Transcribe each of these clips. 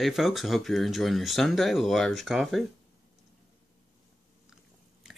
Hey folks, I hope you're enjoying your Sunday, little Irish coffee.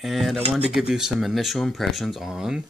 And I wanted to give you some initial impressions on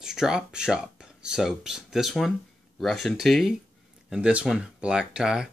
Strop Shoppe soaps. This one, Russian tea, and this one, black tie.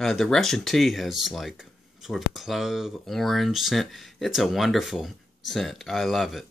Uh, the Russian tea has like sort of clove, orange scent. It's a wonderful scent. I love it.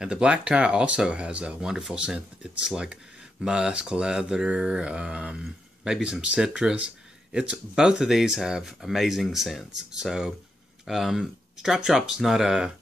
And the black tie also has a wonderful scent. It's like musk, leather, um, maybe some citrus it's both of these have amazing scents. So um, Strop Shoppe's not a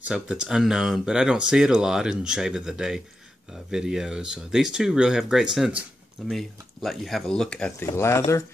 soap that's unknown, but I don't see it a lot in Shave of the Day uh, videos. So these two really have great scents. Let me let you have a look at the lather.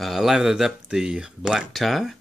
Uh, lathered up the black tie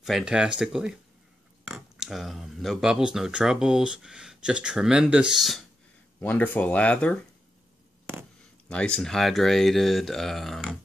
fantastically. Um, no bubbles, no troubles, just tremendous, wonderful lather. Nice and hydrated. Um,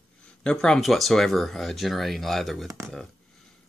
no problems whatsoever uh, generating lather with the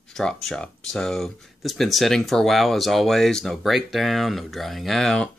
Strop Shoppe. So this has been sitting for a while as always. No breakdown, no drying out.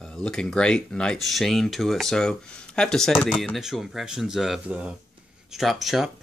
Uh, looking great, nice sheen to it. So I have to say the initial impressions of the Strop Shoppe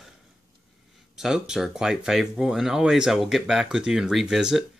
soaps are quite favorable. And always I will get back with you and revisit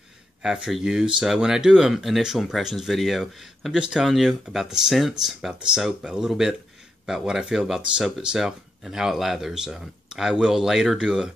after use. So when I do an initial impressions video, I'm just telling you about the scents, about the soap, a little bit about what I feel about the soap itself and how it lathers. Uh, I will later do a,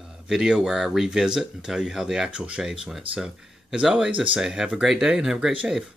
a, video where I revisit and tell you how the actual shaves went. So, as always, I say have a great day and have a great shave.